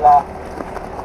là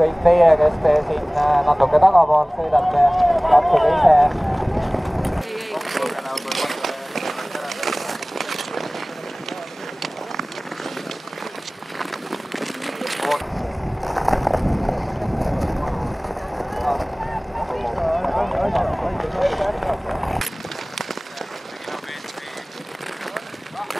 kõik teie, kes te siin äh, natuke tagapool sõidate, katsuge ise.